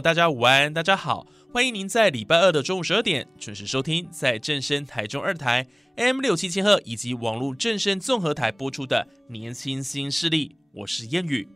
大家午安，大家好，欢迎您在礼拜二的中午十二点准时收听，在正声台中二台 M 六七千赫以及网络正声综合台播出的《年轻新势力》，我是燕语。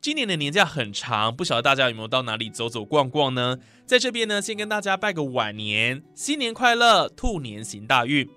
今年的年假很长，不晓得大家有没有到哪里走走逛逛呢？在这边呢，先跟大家拜个晚年，新年快乐，兔年行大运。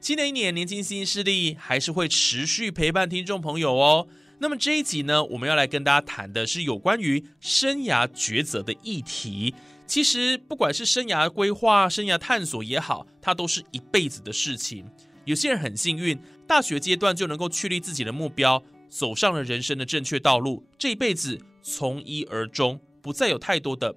新的一年，年轻新势力还是会持续陪伴听众朋友哦。那么这一集呢，我们要来跟大家谈的是有关于生涯抉择的议题。其实不管是生涯规划、生涯探索也好，它都是一辈子的事情。有些人很幸运，大学阶段就能够确立自己的目标，走上了人生的正确道路，这一辈子从一而终，不再有太多的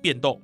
变动。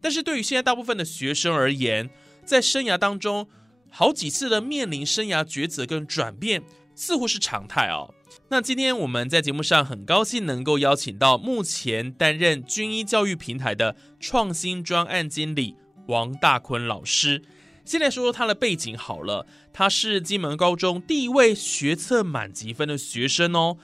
但是对于现在大部分的学生而言，在生涯当中，好几次的面临生涯抉择跟转变，似乎是常态哦。那今天我们在节目上很高兴能够邀请到目前担任军医教育平台的创新专案经理王大坤老师。先来说说他的背景好了，他是金门高中第一位学测满级分的学生哦。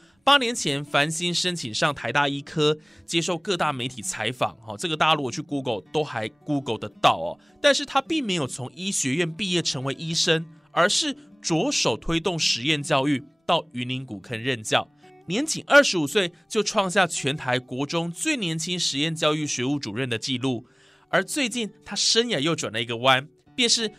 八年前繁星申请上台大医科，接受各大媒体采访，哈，这个大家如果去 Google 都还 Google 得到哦。但是他并没有从医学院毕业成为医生，而是着手推动实验教育。到云林古坑任教，年仅二十五岁就创下全台国中最年轻实验教育学务主任的纪录。而最近他生涯又转了一个弯，便是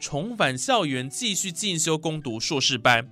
重返校园继续进修攻读硕士班。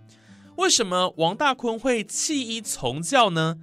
为什么王大坤会弃医从教呢？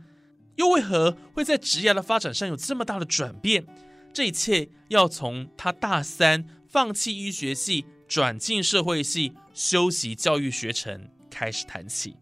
又为何会在职业的发展上有这么大的转变？这一切要从他大三放弃医学系，转进社会系，修习教育学程开始谈起。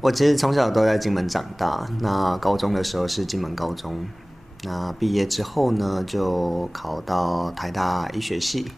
我其实从小都在金门长大，那高中的时候是金门高中，那毕业之后呢，就考到台大医学系。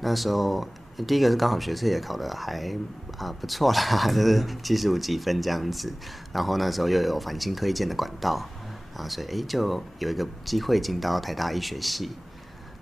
那时候第一个是刚好学测也考的还啊不错啦，就是七十五几分这样子。然后那时候又有繁星推荐的管道，啊，所以哎就有一个机会进到台大医学系。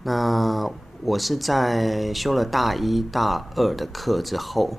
那我是在修了大一大二的课之后。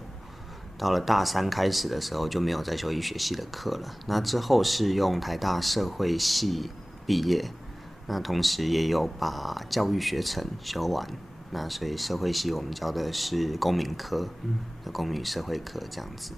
到了大三开始的时候就没有再修医学系的课了。那之后是用台大社会系毕业，那同时也有把教育学程修完。那所以社会系我们教的是公民科，的公民社会科这样子。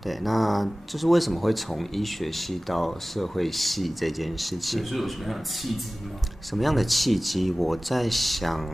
对，那就是为什么会从医学系到社会系这件事情？是有什么样的契机吗？什么样的契机？我在想，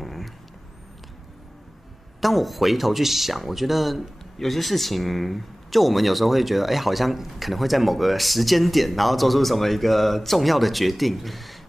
当我回头去想，我觉得。有些事情，就我们有时候会觉得，哎，好像可能会在某个时间点，然后做出什么一个重要的决定。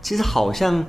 其实好像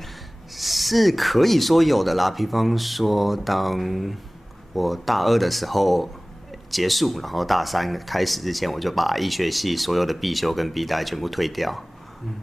是可以说有的啦。比方说，当我大二的时候结束，然后大三开始之前，我就把医学系所有的必修跟必带全部退掉，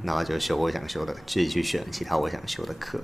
然后就修我想修的，自己去选其他我想修的课。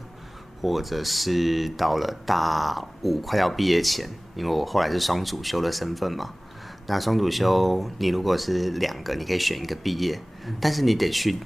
或者是到了大五快要毕业前，因为我后来是双主修的身份嘛，那双主修你如果是两个，你可以选一个毕业，但是你得去，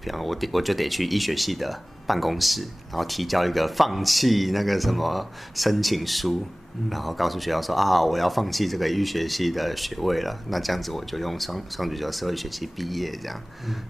比方我得我就得去医学系的办公室，然后提交一个放弃那个什么申请书，然后告诉学校说啊我要放弃这个医学系的学位了，那这样子我就用双双主修社会学系毕业这样，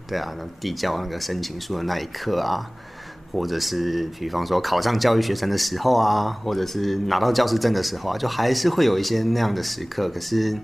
对啊，那递交那个申请书的那一刻啊。或者是，比方说考上教育学生的时候啊，或者是拿到教师证的时候啊，就还是会有一些那样的时刻。可是，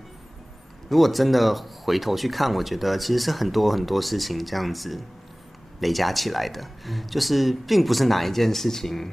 如果真的回头去看，我觉得其实是很多很多事情这样子累加起来的，就是并不是哪一件事情，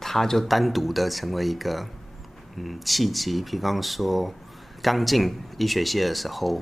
它就单独的成为一个嗯契机。比方说，刚进医学系的时候，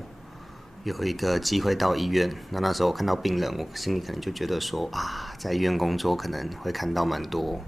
有一个机会到医院，那那时候我看到病人，我心里可能就觉得说啊，在医院工作可能会看到蛮多，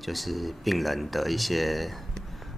就是病人的一些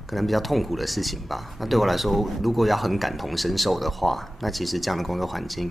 可能比较痛苦的事情吧。那对我来说，如果要很感同身受的话，那其实这样的工作环境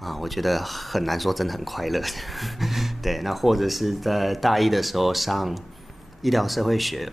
啊，我觉得很难说真的很快乐。对，那或者是在大一的时候上医疗社会学。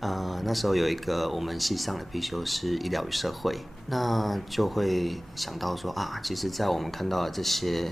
呃，那时候有一个我们系上的必修是医疗与社会，那就会想到说啊，其实，在我们看到的这些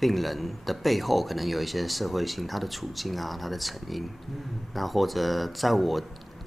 病人的背后，可能有一些社会性，他的处境啊，他的成因。嗯。那或者在我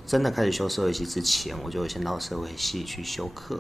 真的开始修社会系之前，我就先到社会系去修课，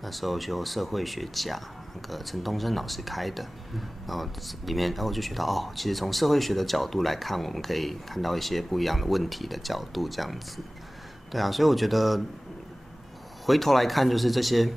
那时候修社会学家。那个陈东升老师开的，然后里面，然后我就学到哦，其实从社会学的角度来看，我们可以看到一些不一样的问题的角度，这样子，对啊，所以我觉得回头来看，就是这些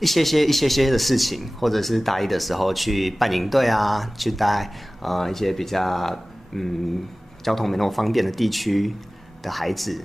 一些些一些些的事情，或者是大一的时候去办营队啊，去带呃一些比较嗯交通没那么方便的地区的孩子，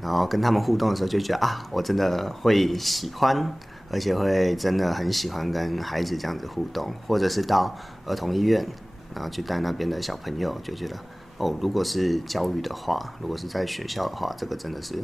然后跟他们互动的时候，就觉得啊，我真的会喜欢。而且会真的很喜欢跟孩子这样子互动，或者是到儿童医院，然后去带那边的小朋友，就觉得哦，如果是教育的话，如果是在学校的话，这个真的是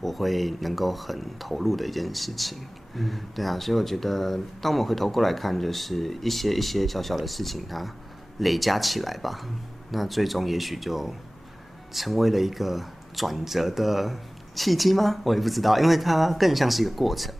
我会能够很投入的一件事情。嗯，对啊，所以我觉得，当我们回头过来看，就是一些一些小小的事情，它累加起来吧，那最终也许就成为了一个转折的契机吗？我也不知道，因为它更像是一个过程。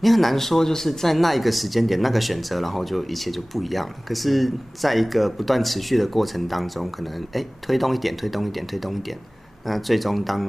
你很难说，就是在那一个时间点那个选择，然后就一切就不一样了。可是，在一个不断持续的过程当中，可能哎推动一点，推动一点，推动一点，那最终当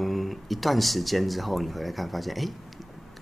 一段时间之后，你回来看，发现哎，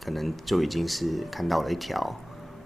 可能就已经是看到了一条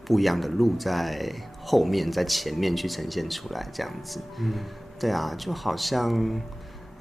不一样的路在后面，在前面去呈现出来这样子。嗯，对啊，就好像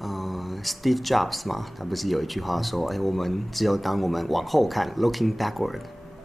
嗯，Steve Jobs 嘛，他不是有一句话说，哎，我们只有当我们往后看，looking backward。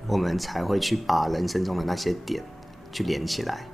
我们才会去把人生中的那些点去连起来。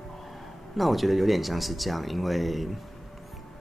那我觉得有点像是这样，因为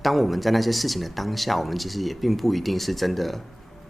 当我们在那些事情的当下，我们其实也并不一定是真的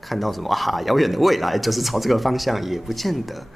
看到什么啊遥远的未来，就是朝这个方向，也不见得。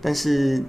但是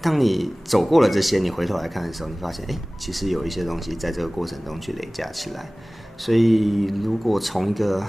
当你走过了这些，你回头来看的时候，你发现，哎，其实有一些东西在这个过程中去累加起来。所以，如果从一个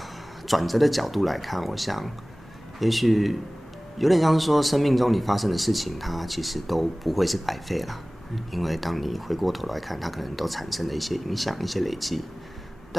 转折的角度来看，我想，也许。有点像是说，生命中你发生的事情，它其实都不会是白费了，因为当你回过头来看，它可能都产生了一些影响、一些累积，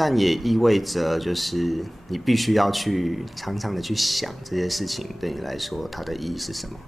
但也意味着就是你必须要去常常的去想这些事情对你来说它的意义是什么。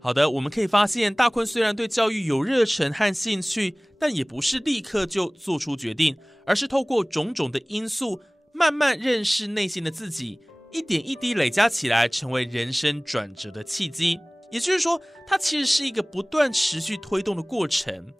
好的，我们可以发现，大坤虽然对教育有热忱和兴趣，但也不是立刻就做出决定，而是透过种种的因素，慢慢认识内心的自己。一点一滴累加起来，成为人生转折的契机。也就是说，它其实是一个不断持续推动的过程。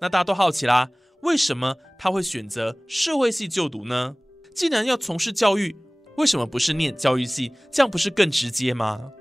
那大家都好奇啦，为什么他会选择社会系就读呢？既然要从事教育，为什么不是念教育系？这样不是更直接吗？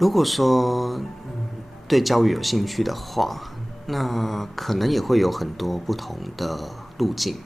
如果说对教育有兴趣的话，那可能也会有很多不同的路径。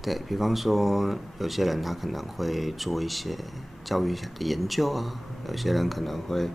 对比方说，有些人他可能会做一些。教育的研究啊，有些人可能会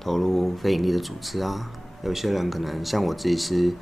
投入非盈利的组织啊，有些人可能像我自己是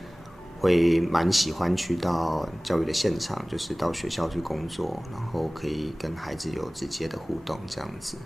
会蛮喜欢去到教育的现场，就是到学校去工作，然后可以跟孩子有直接的互动这样子。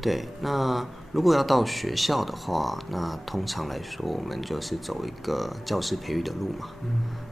对，那如果要到学校的话，那通常来说我们就是走一个教师培育的路嘛。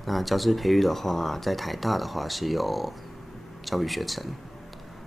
那教师培育的话，在台大的话是有教育学程。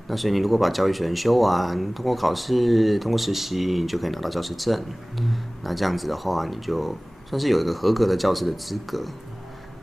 那所以你如果把教育学程修完，通过考试，通过实习，你就可以拿到教师证。那这样子的话，你就算是有一个合格的教师的资格。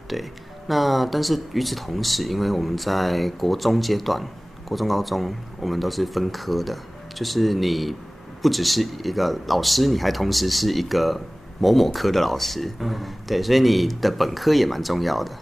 对，那但是与此同时，因为我们在国中阶段，国中、高中，我们都是分科的，就是你不只是一个老师，你还同时是一个某某科的老师。嗯，对，所以你的本科也蛮重要的。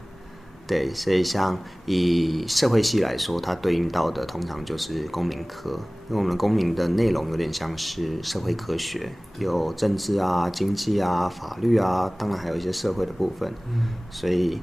对，所以像以社会系来说，它对应到的通常就是公民科，因为我们公民的内容有点像是社会科学，有政治啊、经济啊、法律啊，当然还有一些社会的部分。嗯，所以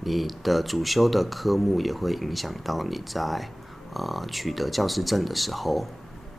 你的主修的科目也会影响到你在呃取得教师证的时候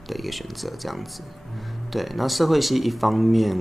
的一个选择，这样子。对，那社会系一方面。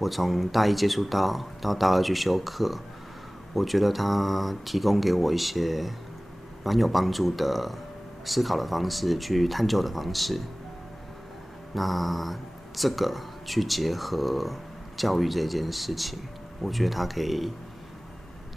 我从大一接触到到大二去修课，我觉得他提供给我一些蛮有帮助的思考的方式，去探究的方式。那这个去结合教育这件事情，我觉得他可以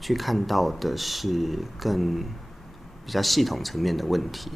去看到的是更比较系统层面的问题。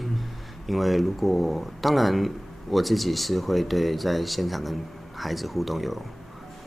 因为如果当然我自己是会对在现场跟孩子互动有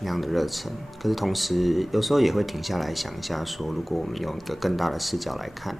那样的热忱，可是同时有时候也会停下来想一下，说如果我们用一个更大的视角来看，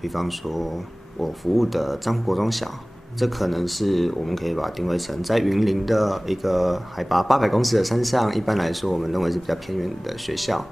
比方说我服务的张国中小，这可能是我们可以把它定位成在云林的一个海拔八百公尺的山上，一般来说我们认为是比较偏远的学校，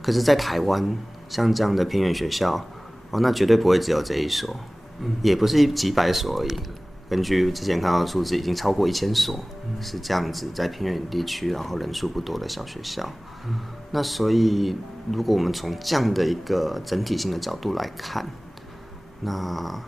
可是，在台湾像这样的偏远学校，哦，那绝对不会只有这一所。也不是几百所而已。根据之前看到的数字，已经超过一千所，是这样子，在偏远地区，然后人数不多的小学校。那所以，如果我们从这样的一个整体性的角度来看，那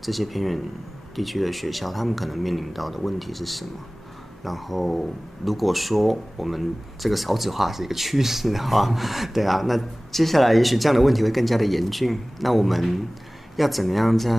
这些偏远地区的学校，他们可能面临到的问题是什么？然后，如果说我们这个少子化是一个趋势的话，对啊，那接下来也许这样的问题会更加的严峻。那我们。要怎么样在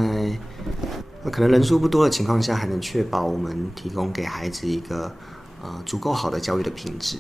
可能人数不多的情况下，还能确保我们提供给孩子一个呃足够好的教育的品质？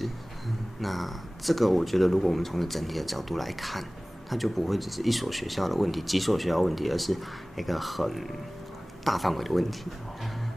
那这个我觉得，如果我们从整体的角度来看，它就不会只是一所学校的问题、几所学校问题，而是一个很大范围的问题。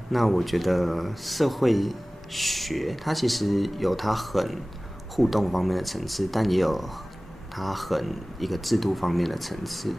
那我觉得社会学它其实有它很互动方面的层次，但也有它很一个制度方面的层次。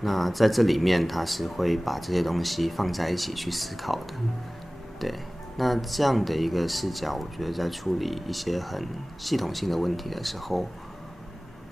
那在这里面，他是会把这些东西放在一起去思考的，对。那这样的一个视角，我觉得在处理一些很系统性的问题的时候，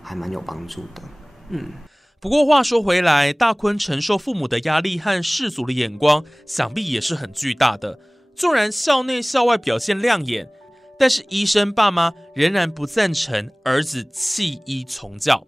还蛮有帮助的。嗯。不过话说回来，大坤承受父母的压力和世俗的眼光，想必也是很巨大的。纵然校内校外表现亮眼，但是医生爸妈仍然不赞成儿子弃医从教。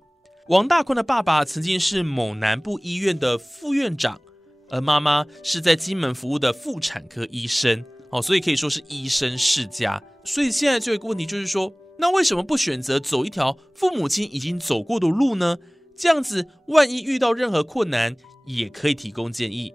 王大坤的爸爸曾经是某南部医院的副院长，而妈妈是在金门服务的妇产科医生，哦，所以可以说是医生世家。所以现在就有一个问题，就是说，那为什么不选择走一条父母亲已经走过的路呢？这样子，万一遇到任何困难，也可以提供建议。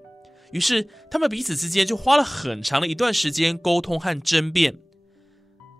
于是，他们彼此之间就花了很长的一段时间沟通和争辩。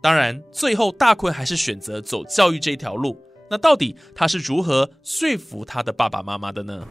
当然，最后大坤还是选择走教育这一条路。那到底他是如何说服他的爸爸妈妈的呢？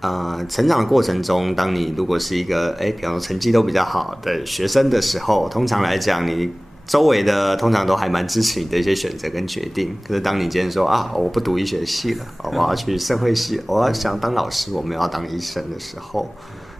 啊，成长的过程中，当你如果是一个哎，比方说成绩都比较好的学生的时候，通常来讲，你周围的通常都还蛮支持你的一些选择跟决定。可是当你今天说啊，我不读医学系了，我要去社会系，我要想当老师，我们要当医生的时候，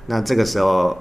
那这个时候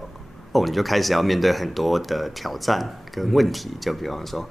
哦，你就开始要面对很多的挑战跟问题，就比方说。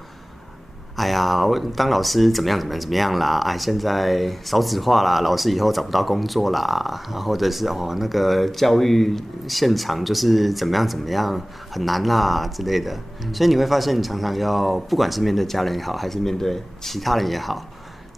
哎呀，我当老师怎么样？怎么样？怎么样啦？哎，现在少子化啦，老师以后找不到工作啦，然后或者是哦，那个教育现场就是怎么样？怎么样？很难啦之类的。所以你会发现，你常常要，不管是面对家人也好，还是面对其他人也好，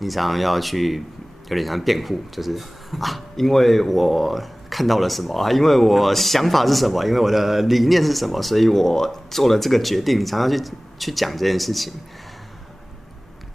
你常常要去有点像辩护，就是啊，因为我看到了什么啊，因为我想法是什么，因为我的理念是什么，所以我做了这个决定。你常常去去讲这件事情。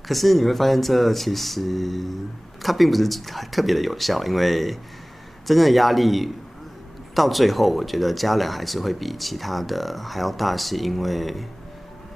可是你会发现，这其实它并不是特别的有效，因为真正的压力到最后，我觉得家人还是会比其他的还要大，是因为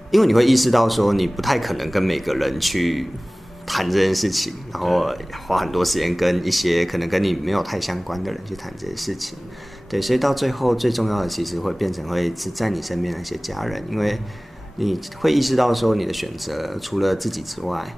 因为你会意识到说，你不太可能跟每个人去谈这件事情，然后花很多时间跟一些可能跟你没有太相关的人去谈这些事情。对，所以到最后最重要的，其实会变成会是在你身边那些家人，因为。你会意识到说，你的选择除了自己之外，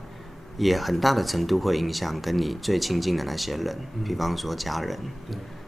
也很大的程度会影响跟你最亲近的那些人，比方说家人。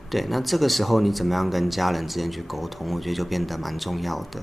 对，那这个时候你怎么样跟家人之间去沟通，我觉得就变得蛮重要的。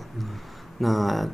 那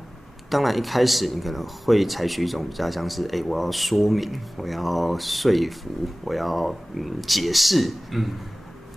当然一开始你可能会采取一种比较像是，哎，我要说明，我要说服，我要嗯解释。嗯。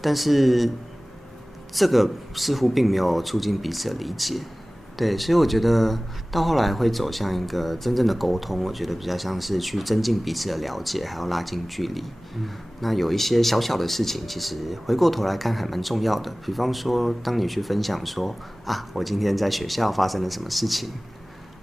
但是这个似乎并没有促进彼此的理解。对，所以我觉得到后来会走向一个真正的沟通，我觉得比较像是去增进彼此的了解，还要拉近距离。嗯，那有一些小小的事情，其实回过头来看还蛮重要的。比方说，当你去分享说啊，我今天在学校发生了什么事情，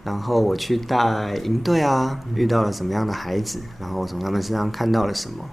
然后我去带营队啊，遇到了什么样的孩子，然后从他们身上看到了什么，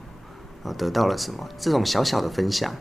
然后得到了什么，这种小小的分享，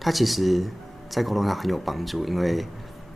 它其实在沟通上很有帮助，因为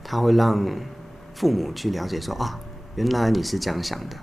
它会让父母去了解说啊，原来你是这样想的，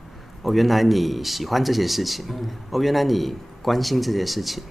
哦，原来你喜欢这些事情，哦，原来你关心这些事情。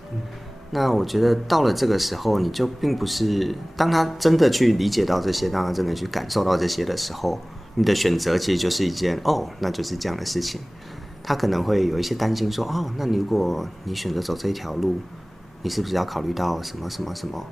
那我觉得到了这个时候，你就并不是当他真的去理解到这些，当他真的去感受到这些的时候，你的选择其实就是一件哦，那就是这样的事情。他可能会有一些担心说，哦，那你如果你选择走这一条路，你是不是要考虑到什么什么什么？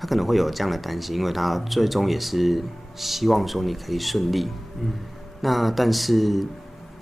他可能会有这样的担心，因为他最终也是希望说你可以顺利。嗯，那但是。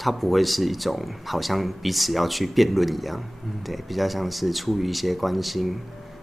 他不会是一种好像彼此要去辩论一样，嗯对，比较像是出于一些关心，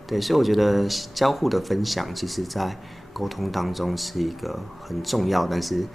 对，所以我觉得交互的分享，其实在沟通当中是一个很重要，但是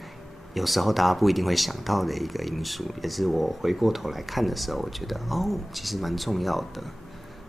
有时候大家不一定会想到的一个因素，也是我回过头来看的时候，我觉得哦，其实蛮重要的。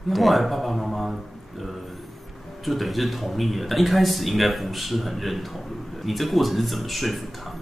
那后来爸爸妈妈呃，就等于是同意了，但一开始应该不是很认同，对不对？你这过程是怎么说服他们？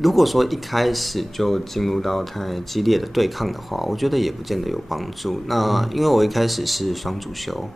如果说一开始就进入到太激烈的对抗的话，我觉得也不见得有帮助。那因为我一开始是双主修，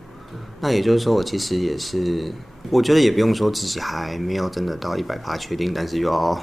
那也就是说我其实也是，我觉得也不用说自己还没有真的到一百趴确定，但是又要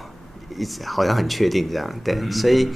一直好像很确定这样。对，所以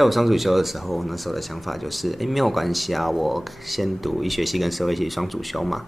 在我双主修的时候，那时候的想法就是，哎，没有关系啊，我先读医学系跟社会系双主修嘛。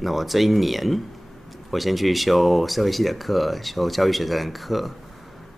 那我这一年，我先去修社会系的课，修教育学生的课。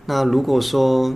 那如果说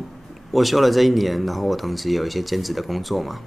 我修了这一年，然后我同时有一些兼职的工作嘛，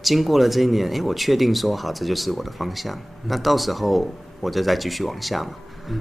经过了这一年，哎，我确定说好，这就是我的方向。那到时候我就再继续往下嘛。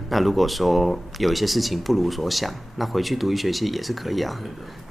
那如果说有一些事情不如所想，那回去读医学系也是可以啊。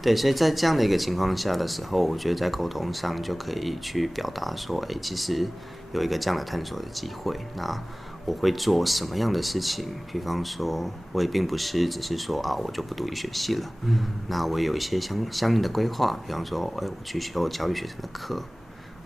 对，所以在这样的一个情况下的时候，我觉得在沟通上就可以去表达说，哎，其实有一个这样的探索的机会。那我会做什么样的事情？比方说，我也并不是只是说啊，我就不读医学系了。嗯，那我有一些相相应的规划，比方说，哎，我去修教育学生的课，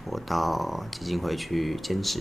我到基金会去兼职，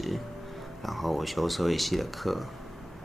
然后我修社会系的课。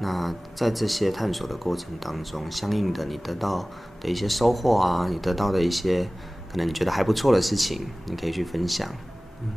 那在这些探索的过程当中，相应的你得到的一些收获啊，你得到的一些可能你觉得还不错的事情，你可以去分享。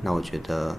那我觉得。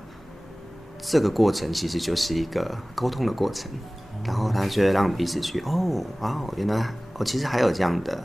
这个过程其实就是一个沟通的过程，然后他就会让彼此去哦，哇哦，原来哦，其实还有这样的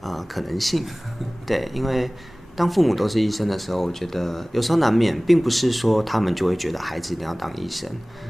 呃可能性，对，因为当父母都是医生的时候，我觉得有时候难免，并不是说他们就会觉得孩子一定要当医生，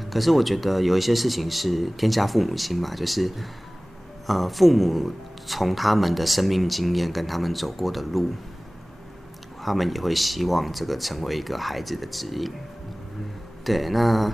可是我觉得有一些事情是天下父母心嘛，就是呃，父母从他们的生命经验跟他们走过的路，他们也会希望这个成为一个孩子的指引。对，那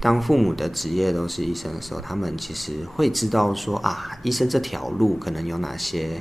当父母的职业都是医生的时候，他们其实会知道说啊，医生这条路可能有哪些，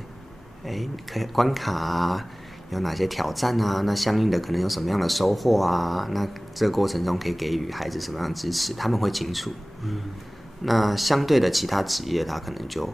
哎，可以关卡啊，有哪些挑战啊？那相应的可能有什么样的收获啊？那这个过程中可以给予孩子什么样的支持？他们会清楚。嗯，那相对的其他职业，他可能就，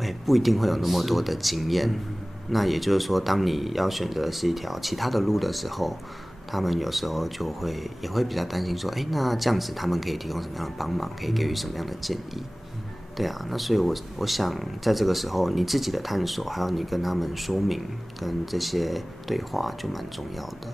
哎，不一定会有那么多的经验。那也就是说，当你要选择是一条其他的路的时候。他们有时候就会也会比较担心，说，哎，那这样子他们可以提供什么样的帮忙，可以给予什么样的建议？对啊，那所以，我我想在这个时候，你自己的探索，还有你跟他们说明，跟这些对话，就蛮重要的。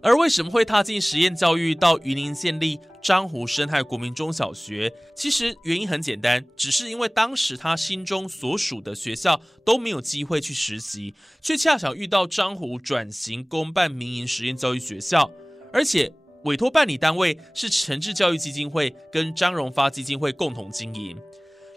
而为什么会踏进实验教育到云林建立漳湖生态国民中小学？其实原因很简单，只是因为当时他心中所属的学校都没有机会去实习，却恰巧遇到漳湖转型公办民营实验教育学校，而且委托办理单位是诚志教育基金会跟张荣发基金会共同经营。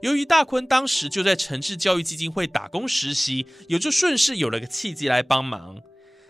由于大坤当时就在城市教育基金会打工实习，也就顺势有了个契机来帮忙。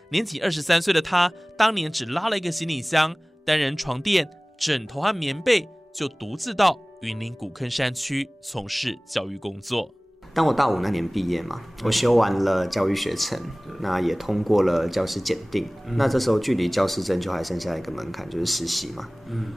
年仅二十三岁的他，当年只拉了一个行李箱、单人床垫、枕头和棉被，就独自到云林古坑山区从事教育工作。当我大五那年毕业嘛，我修完了教育学程，那也通过了教师检定。那这时候距离教师证就还剩下一个门槛，就是实习嘛。嗯，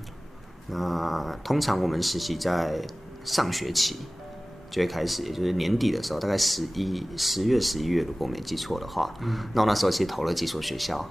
那通常我们实习在上学期。就会开始，也就是年底的时候，大概十一、十月、十一月，如果没记错的话，那我那时候其实投了几所学校，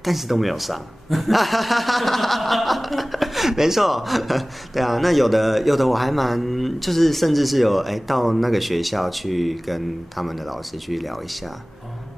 但是都没有上。没错，对啊，那有的有的我还蛮，就是甚至是有哎到那个学校去跟他们的老师去聊一下，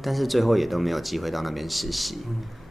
但是最后也都没有机会到那边实习。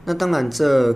那当然这。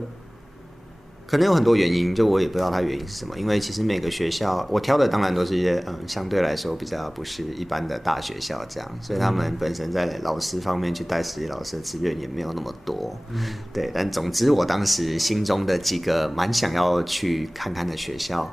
可能有很多原因，就我也不知道它原因是什么。因为其实每个学校，我挑的当然都是一些嗯，相对来说比较不是一般的大学校这样，所以他们本身在老师方面去带实习老师的资源也没有那么多。嗯，对。但总之，我当时心中的几个蛮想要去看看的学校，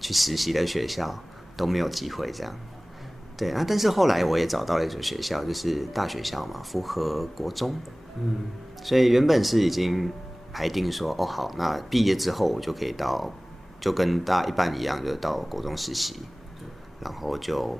去实习的学校都没有机会这样。对啊，但是后来我也找到了一所学校，就是大学校嘛，符合国中。嗯，所以原本是已经。排定说哦好，那毕业之后我就可以到，就跟大家一般一样，就到国中实习，然后就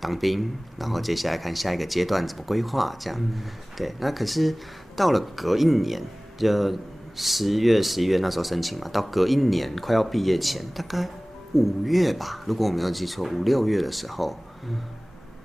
当兵，然后接下来看下一个阶段怎么规划这样。对，那可是到了隔一年，就十月、十一月那时候申请嘛，到隔一年快要毕业前，大概五月吧，如果我没有记错，五六月的时候，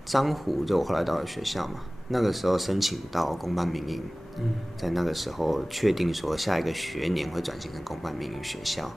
张虎就我后来到了学校嘛，那个时候申请到公办民营。嗯在那个时候确定说下一个学年会转型成公办民营学校，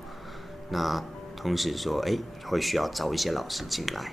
那同时说哎会需要招一些老师进来，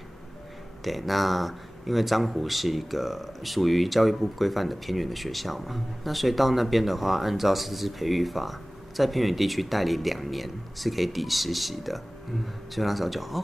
对，那因为漳湖是一个属于教育部规范的偏远的学校嘛，那所以到那边的话，按照师资培育法，在偏远地区代理两年是可以抵实习的，嗯，所以那时候就哦。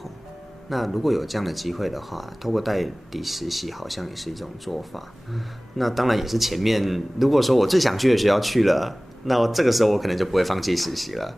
那如果有这样的机会的话，透过代理实习好像也是一种做法。嗯，那当然也是前面如果说我最想去的学校去了，那这个时候我可能就不会放弃实习了。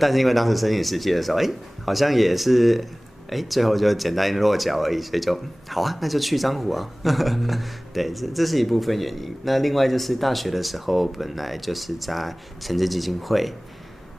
但是因为当时申请实习的时候，哎，好像也是，哎，最后就简单落脚而已，所以就好啊，那就去张湖啊。对，这这是一部分原因。那另外就是大学的时候，本来就是在城市基金会，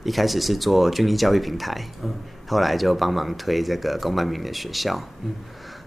一开始是做军医教育平台。嗯。后来就帮忙推这个公办民的学校，嗯，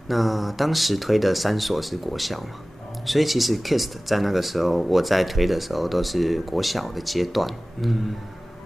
那当时推的三所是国校嘛，所以其实 KISS 在那个时候我在推的时候都是国小的阶段，嗯，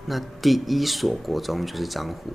那第一所国中就是漳湖，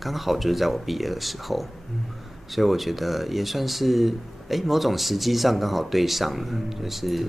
刚好就是在我毕业的时候，嗯，所以我觉得也算是哎某种时机上刚好对上，嗯，就是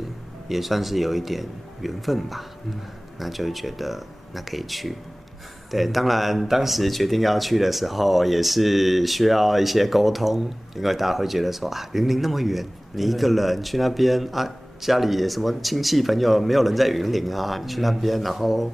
也算是有一点缘分吧，嗯，那就觉得那可以去。对，当然，当时决定要去的时候，也是需要一些沟通，因为大家会觉得说啊，云林那么远，你一个人去那边啊，家里什么亲戚朋友没有人在云林啊，你去那边，然后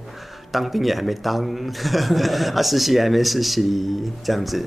当兵也还没当，啊，实习也还没实习，这样子，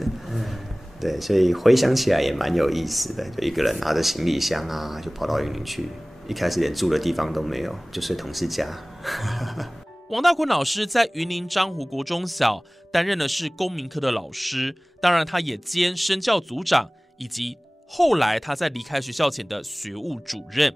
对，所以回想起来也蛮有意思的，就一个人拿着行李箱啊，就跑到云林去，一开始连住的地方都没有，就睡同事家。王大坤老师在云林漳湖国中小担任的是公民科的老师，当然他也兼身教组长，以及后来他在离开学校前的学务主任。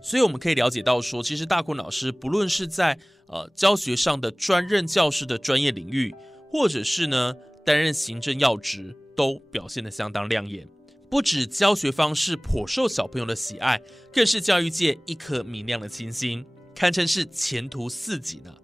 所以我们可以了解到，说其实大坤老师不论是在呃教学上的专任教师的专业领域，或者是呢担任行政要职，都表现得相当亮眼。不止教学方式颇受小朋友的喜爱，更是教育界一颗明亮的星星，堪称是前途似锦呢。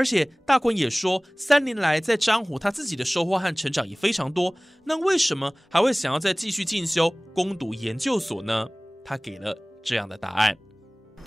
而且大坤也说，三年来在漳湖，他自己的收获和成长也非常多。那为什么还会想要再继续进修、攻读研究所呢？他给了这样的答案：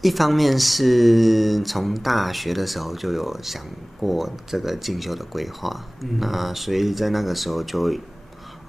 一方面是从大学的时候就有想过这个进修的规划，那所以在那个时候就，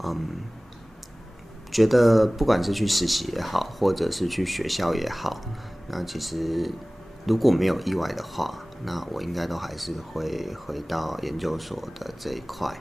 嗯，觉得不管是去实习也好，或者是去学校也好，那其实如果没有意外的话。那我应该都还是会回到研究所的这一块。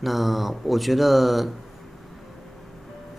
那我觉得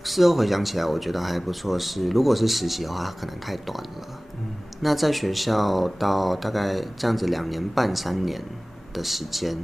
事后回想起来，我觉得还不错。是如果是实习的话，可能太短了。嗯。那在学校到大概这样子两年半三年的时间，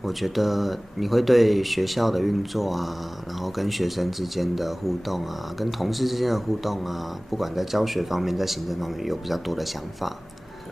我觉得你会对学校的运作啊，然后跟学生之间的互动啊，跟同事之间的互动啊，不管在教学方面，在行政方面，有比较多的想法。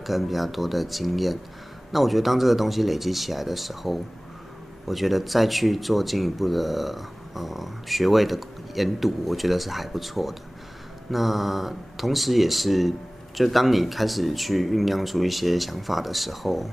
跟比较多的经验，那我觉得当这个东西累积起来的时候，我觉得再去做进一步的呃学位的研读，我觉得是还不错的。那同时也是，就当你开始去酝酿出一些想法的时候，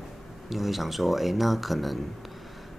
你会想说，哎，那可能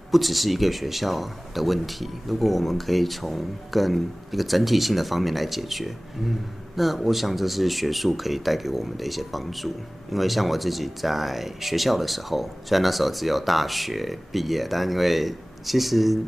不只是一个学校的问题，如果我们可以从更一个整体性的方面来解决，嗯，那我想这是学术可以带给我们的一些帮助，因为像我自己在学校的时候，虽然那时候只有大学毕业，但因为其实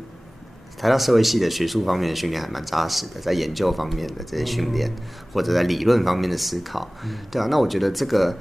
台大社会系的学术方面的训练还蛮扎实的，在研究方面的这些训练，或者在理论方面的思考，对啊，那我觉得这个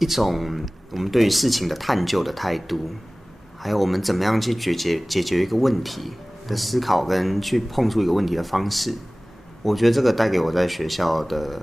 一种我们对于事情的探究的态度，还有我们怎么样去解决解决一个问题的思考，跟去碰触一个问题的方式。我觉得这个带给我在学校的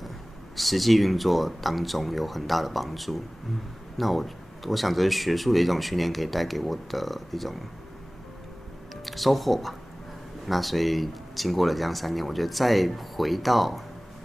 实际运作当中有很大的帮助。嗯，那我我想这是学术的一种训练可以带给我的一种收获吧。那所以经过了这样三年，我觉得再回到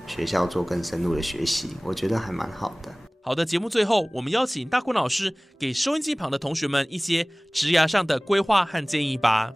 学校做更深入的学习，我觉得还蛮好的。好的，节目最后我们邀请大坤老师给收音机旁的同学们一些职涯上的规划和建议吧。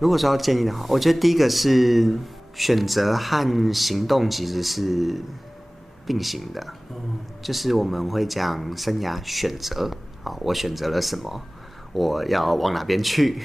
如果说要建议的话，我觉得第一个是。选择和行动其实是并行的，嗯，就是我们会讲生涯选择，啊，我选择了什么，我要往哪边去，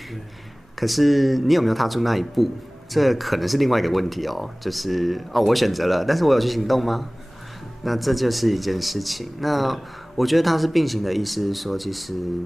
可是你有没有踏出那一步？这可能是另外一个问题哦，就是哦，我选择了，但是我有去行动吗？那这就是一件事情。那我觉得它是并行的意思是说，其实，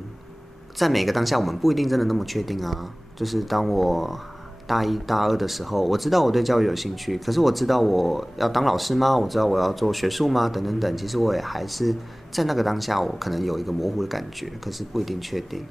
在每个当下，我们不一定真的那么确定啊。就是当我。大一、大二的时候，我知道我对教育有兴趣，可是我知道我要当老师吗？我知道我要做学术吗？等等等，其实我也还是在那个当下，我可能有一个模糊的感觉，可是不一定确定。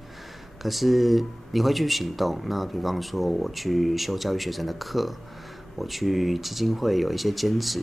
可是你会去行动，那比方说我去修教育学生的课，我去基金会有一些兼职，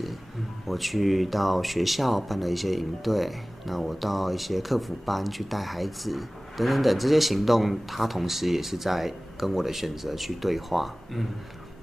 我去到学校办了一些营队，那我到一些客服班去带孩子，等等等，这些行动，它同时也是在。跟我的选择去对话，嗯，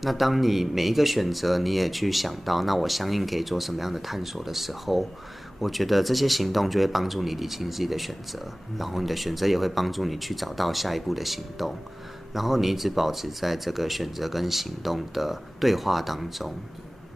那当你每一个选择你也去想到，那我相应可以做什么样的探索的时候，我觉得这些行动就会帮助你理清自己的选择，然后你的选择也会帮助你去找到下一步的行动，然后你一直保持在这个选择跟行动的对话当中。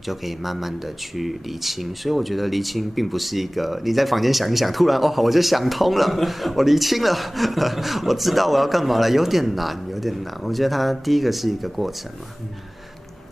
就可以慢慢的去厘清，所以我觉得厘清并不是一个你在房间想一想，突然哇我就想通了，我厘清了，我知道我要干嘛了，有点难，有点难。我觉得它第一个是一个过程嘛，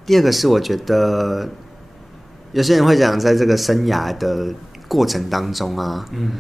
第二个是我觉得有些人会讲，在这个生涯的过程当中啊，嗯。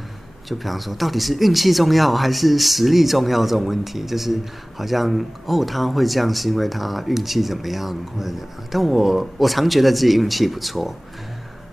就比方说，到底是运气重要还是实力重要这种问题，就是好像哦，他会这样是因为他运气怎么样，或者但我我常觉得自己运气不错，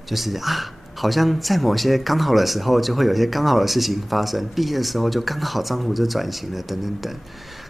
就是啊，好像在某些刚好的时候，就会有些刚好的事情发生。毕业的时候就刚好张虎就转型了，等等等。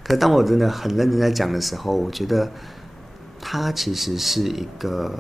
可当我真的很认真在讲的时候，我觉得他其实是一个。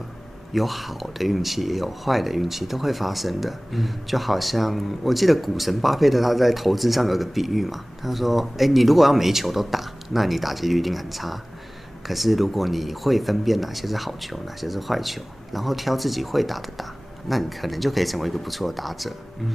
有好的运气，也有坏的运气，都会发生的。嗯，就好像我记得股神巴菲特他在投资上有个比喻嘛，他说：“哎，你如果要每一球都打，那你打击率一定很差。可是如果你会分辨哪些是好球，哪些是坏球，然后挑自己会打的打，那你可能就可以成为一个不错的打者。”嗯，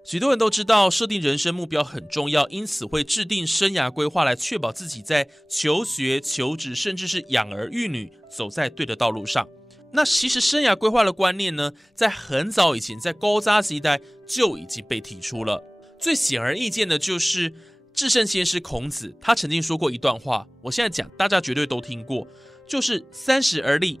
许多人都知道设定人生目标很重要，因此会制定生涯规划来确保自己在求学、求职，甚至是养儿育女，走在对的道路上。那其实生涯规划的观念呢，在很早以前，在高扎时代就已经被提出了。最显而易见的就是至圣先师孔子，他曾经说过一段话，我现在讲，大家绝对都听过，就是三十而立，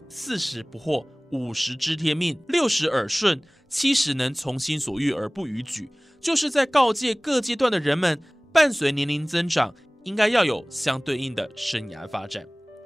四十不惑，五十知天命，六十耳顺，七十能从心所欲而不逾矩，就是在告诫各阶段的人们，伴随年龄增长，应该要有相对应的生涯发展。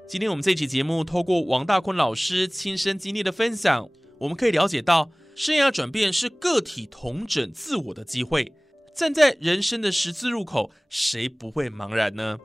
今天我们这期节目，透过王大坤老师亲身经历的分享，我们可以了解到，生涯转变是个体同整自我的机会。站在人生的十字路口，谁不会茫然呢？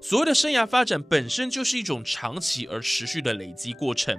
所谓的生涯发展，本身就是一种长期而持续的累积过程。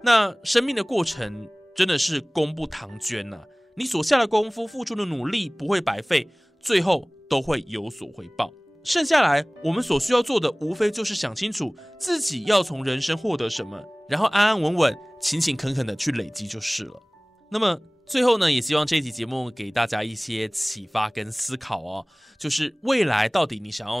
那生命的过程真的是功不唐捐呐！你所下的功夫、付出的努力不会白费，最后都会有所回报。剩下来，我们所需要做的，无非就是想清楚自己要从人生获得什么，然后安安稳稳、勤勤恳恳的去累积就是了。那么最后呢，也希望这期节目给大家一些启发跟思考哦，就是未来到底你想要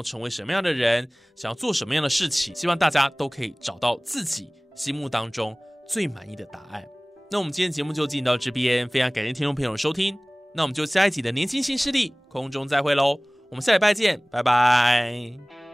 成为什么样的人，想要做什么样的事情，希望大家都可以找到自己心目当中最满意的答案。那我们今天节目就进行到这边，非常感谢听众朋友的收听，那我们就下一集的年轻新势力空中再会喽。我们下礼拜见，拜拜。